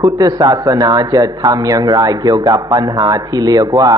พุทธศาสนาจะทำอย่างไรเกี่ยวกับปัญหาที่เรียกว่า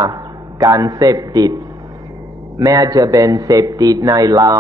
การเสพติด แม้จะเป็นเสพติดในเหล้า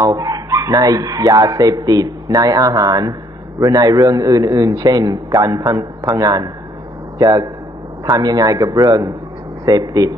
ในยาเสพติด ในอาหาร หรือในเรื่องอื่น ๆ เช่น การพังพงงาน จะทำยังไงกับเรื่องเสพติด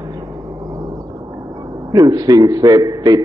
เรื่องสิ่งเสพติด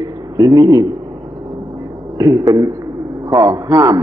นี่เป็นข้อห้าม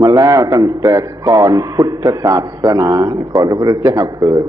มาแล้วตั้งแต่ก่อนพุทธศาสนา ก่อนพระพุทธเจ้าเกิด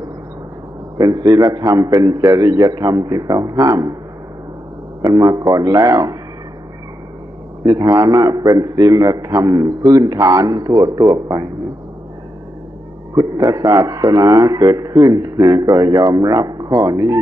เป็นศีลธรรมเป็นจริยธรรมที่เขาห้ามกันมาก่อนแล้วในฐานะเป็นศีลธรรมพื้นฐานทั่วทั่วไปนะพุทธศาสนาเกิดขึ้นก็ยอมรับข้อนี้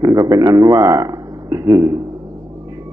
นั่นก็เป็นอันว่า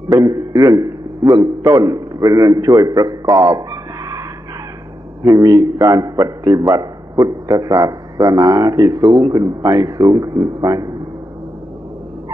เป็นเรื่อง เบื้องต้นเป็นเรื่องช่วยประกอบ ให้มีการปฏิบัติพุทธศาสนาที่สูงขึ้นไปสูงขึ้นไป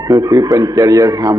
ก็ถือเป็นจริยธรรม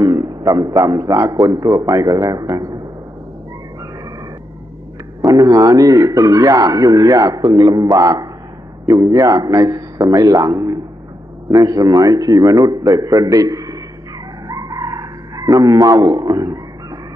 ต่ำๆสากลทั่วไปก็แล้วกัน ปัญหานี้เพิ่งยากยุ่งยากเพิ่งลำบาก ยุ่งยากในสมัยหลัง ในสมัยที่มนุษย์ได้ประดิษฐ์น้ำเมา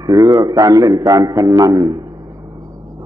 หรือการเล่นการพนัน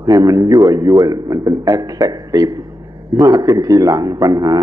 ให้มันยั่วยวนมันเป็นแอคเซคติฟมากขึ้นทีหลังปัญหา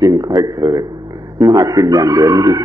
จึงค่อยเกิด มากขึ้นอย่างเดิมนี้